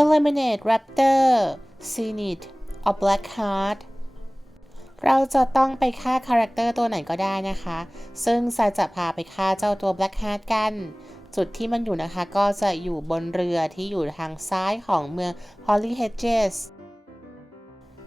Eliminate Raptor Zenith or Blackheart เราจะต้องไปฆ่าคาแรคเตอร์ตัวไหนก็ได้นะคะ ซึ่งซาจะพาไปฆ่าเจ้าตัว Blackheart กัน จุดที่มันอยู่นะคะก็จะอยู่บนเรือที่อยู่ทางซ้ายของเมือง Holly Hedges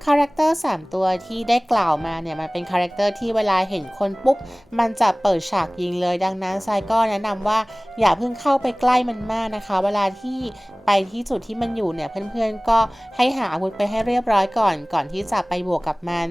คาแรคเตอร์3ตัวที่ได้กล่าวมาเนี่ยมันเป็นคาแรคเตอร์ที่เวลาเห็นคนปุ๊บมันจะเปิดฉากยิงเลยดังนั้นไซก็แนะนำว่าอย่าเพิ่งเข้าไปใกล้มันมากนะคะ เวลาที่ไปที่จุดที่มันอยู่เนี่ยเพื่อนๆก็ให้หาอาวุธไปให้เรียบร้อยก่อน ก่อนที่จะไปบวกกับมัน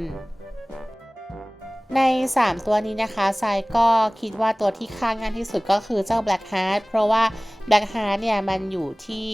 ใน 3 ตัวนี้นะคะไซก็คิดว่าตัวที่ฆ่าง่ายที่สุดก็คือเจ้า Black Heart เพราะว่า Black Heart เนี่ยมันอยู่ที่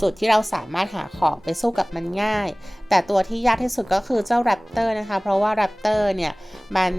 จุดที่เราสามารถหาของไปสู้กับมันง่าย แต่ตัวที่ยากที่สุดก็คือเจ้า Raptor นะคะ เพราะว่า Raptor เนี่ยมัน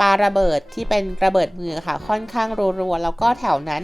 ปาระเบิดที่เป็นระเบิดมือค่ะค่อนข้างรัวๆ แล้วก็แถวนั้น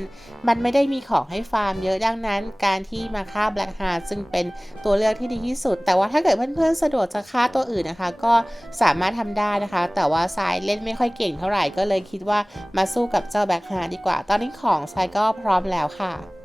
มันไม่ได้มีของให้ฟาร์มเยอะดังนั้น การที่มาฆ่า Black Heart จึงเป็นตัวเลือกที่ดีที่สุด แต่ว่าถ้าเกิดเพื่อนๆสะดวกจะฆ่าตัวอื่นนะคะ ก็สามารถทำได้นะคะ แต่ว่าทรายเล่นไม่ค่อยเก่งเท่าไหร่ก็เลยคิดว่ามาสู้กับเจ้า Black Heart ดีกว่า ตอนนี้ของทรายก็พร้อมแล้วค่ะ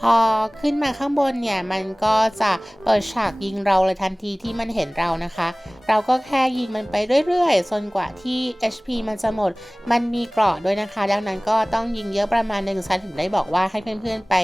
พอขึ้นมาข้างบนเนี่ยมันก็จะเปิดฉากยิงเราเลยทันทีที่มันเห็นเรานะคะ เราก็แค่ยิงมันไปเรื่อยๆจนกว่าที่ HP มันจะหมด มันมีเกราะด้วยนะคะ ดังนั้นก็ต้องยิงเยอะประมาณหนึ่งฉันถึงได้บอกว่าให้เพื่อนๆไป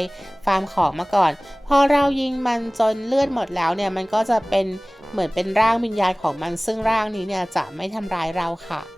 ฟาร์มของมาก่อน พอเรายิงมันจนเลือดหมดแล้วเนี่ยมันก็จะเป็นเหมือนเป็นร่างวิญญาณของมันซึ่งร่างนี้เนี่ยจะไม่ทำร้ายเราค่ะ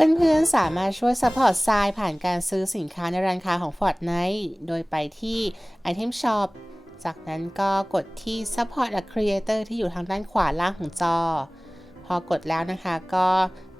เพื่อนๆ สามารถช่วยซัพพอร์ตทรายผ่านการซื้อสินค้าในร้านค้าของ Fortnite โดยไปที่ Item Shop จากนั้นก็กดที่ Support a Creator ที่อยู่ทางด้านขวาล่างของจอ พอกดแล้วนะคะก็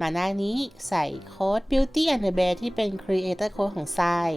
มาหน้านี้ใส่โค้ด Beauty and the Bear ที่เป็น Creator Code ของทราย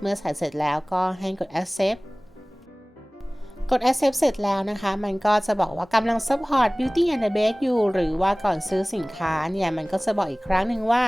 เมื่อใส่เสร็จแล้วก็ให้กด Accept กด accept เสร็จแล้วนะคะ มันก็จะบอกว่ากำลัง support beauty and the beast อยู่ หรือว่าก่อนซื้อสินค้าเนี่ย มันก็จะบอกอีกครั้งหนึ่งว่า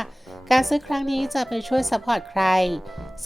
การซื้อครั้งนี้จะไปช่วย support ใคร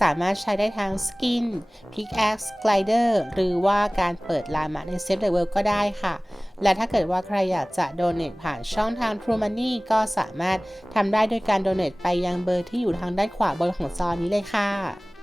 สามารถใช้ได้ทั้ง skin pickaxe glider หรือว่าการเปิดลามาใน save the world ก็ได้ค่ะ และถ้าเกิดว่าใครอยากจะ donate ผ่านช่องทาง True Money ก็สามารถทำได้โดยการ donate ไปยังเบอร์ที่อยู่ทางด้านขวาบนของจอนี้เลยค่ะ